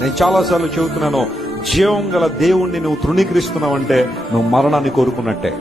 నేను చాలాసార్లు చెబుతున్నాను జీవం గల దేవుణ్ణి నువ్వు తృణీకరిస్తున్నావంటే నువ్వు మరణాన్ని కోరుకున్నట్టే.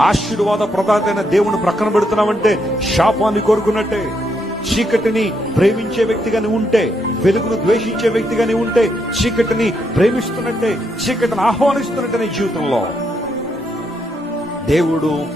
ఆశీర్వాద ప్రదాతైన దేవుని ప్రక్కన పెడుతున్నావంటే శాపాన్ని కోరుకున్నట్టే. చీకటిని ప్రేమించే వ్యక్తిగాని ఉంటే వెలుగును ద్వేషించే వ్యక్తిగా ఉంటే చీకటిని ప్రేమిస్తున్నట్టే చీకటిని ఆహ్వానిస్తున్నట్టే నీ జీవితంలో. దేవుడు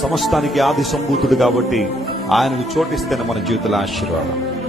సమస్తానికి ఆది సంభూతుడు కాబట్టి ఆయనకు చోటిస్తేనే మన జీవితంలో ఆశీర్వాదం.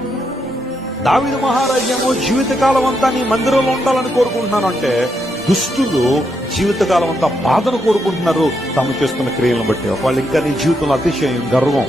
దావిద మహారాజ్యము జీవితకాలం అంతా నీ మందిరంలో ఉండాలని కోరుకుంటున్నాను అంటే దుష్టులు జీవితకాలం అంతా బాధను కోరుకుంటున్నారు. తాము చేస్తున్న క్రియలను బట్టి వాళ్ళు ఇంకా నీ జీవితంలో అతిశయం గర్వం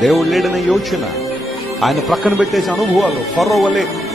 దేవుడు లేడనే యోచన ఆయన ప్రక్కన పెట్టేసే అనుభవాలు ఫరో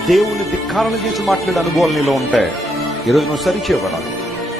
దేవుని ధిక్కారణ చేసి మాట్లాడే అనుభవాలు నీలో ఉంటాయి. ఈరోజు నువ్వు సరిచేయబడాలి.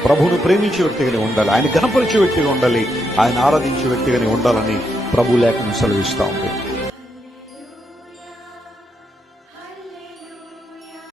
ప్రభువును ప్రేమించే వ్యక్తిగానే ఉండాలి. ఆయన గణపరిచే వ్యక్తిగా ఉండాలి. ఆయన ఆరాధించే వ్యక్తిగానే ఉండాలని ప్రభు లేఖను సెలవిస్తూ ఉంది.